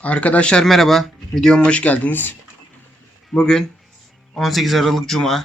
Arkadaşlar merhaba. Videoma hoş geldiniz. Bugün 18 Aralık Cuma.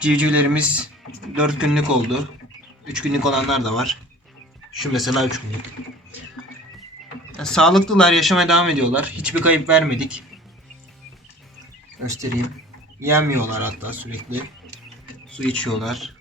Civcivlerimiz 4 günlük oldu. 3 günlük olanlar da var. Şu mesela 3 günlük. Ya, sağlıklılar, yaşamaya devam ediyorlar. Hiçbir kayıp vermedik. Göstereyim. Yemiyorlar hatta sürekli. Su içiyorlar.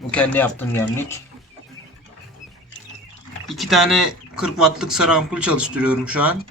Bu kendi yaptığım yemlik. İki tane 40 wattlık sarı ampul çalıştırıyorum şu an.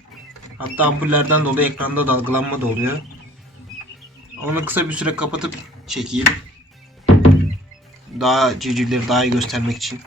Hatta ampullerden dolayı ekranda dalgalanma da oluyor. Onu kısa bir süre kapatıp çekeyim. Daha civcivleri daha iyi göstermek için.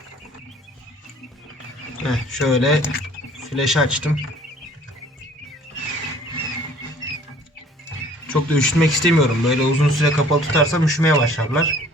Heh, şöyle flash açtım. Çok da üşütmek istemiyorum. Böyle uzun süre kapalı tutarsam üşümeye başlarlar.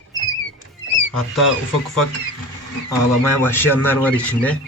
Hatta ufak ufak ağlamaya başlayanlar var içinde.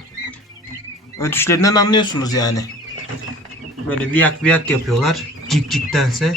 Ötüşlerinden anlıyorsunuz yani. Böyle viyak viyak yapıyorlar. Cik ciktense.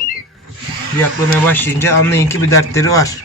Viyaklamaya başlayınca anlayın ki bir dertleri var.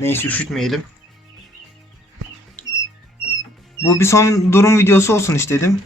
Neyse üşütmeyelim. Bu bir son durum videosu olsun istedim.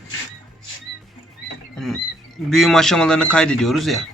Hani büyüme aşamalarını kaydediyoruz ya.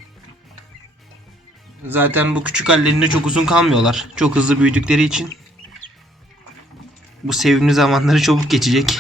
Zaten bu küçük hallerinde çok uzun kalmıyorlar. Çok hızlı büyüdükleri için. Bu sevimli zamanları çabuk geçecek.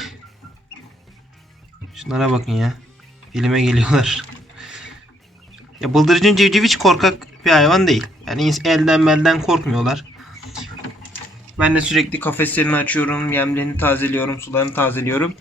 Şunlara bakın ya. Elime geliyorlar. Ya bıldırcın civciv hiç korkak bir hayvan değil. Yani elden belden korkmuyorlar. Ben de sürekli kafeslerini açıyorum, yemlerini tazeliyorum, sularını tazeliyorum.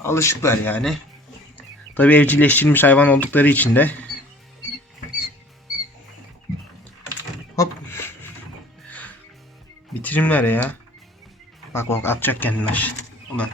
Alışıklar yani. Tabii evcilleştirilmiş hayvan oldukları için de Bitirimler ya. Bak bak atacak kendini aşağı. Ulan.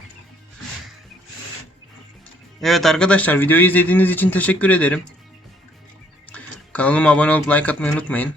Evet arkadaşlar videoyu izlediğiniz için teşekkür ederim. Kanalıma abone olup like atmayı unutmayın.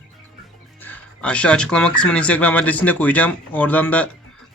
Aşağı açıklama kısmına Instagram adresini de koyacağım. Oradan da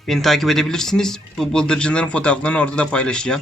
beni takip edebilirsiniz. Bu bıldırcınların fotoğraflarını orada da paylaşacağım.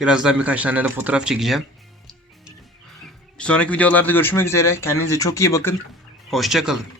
Birazdan birkaç tane de fotoğraf çekeceğim. Bir sonraki videolarda görüşmek üzere. Kendinize çok iyi bakın. Hoşçakalın.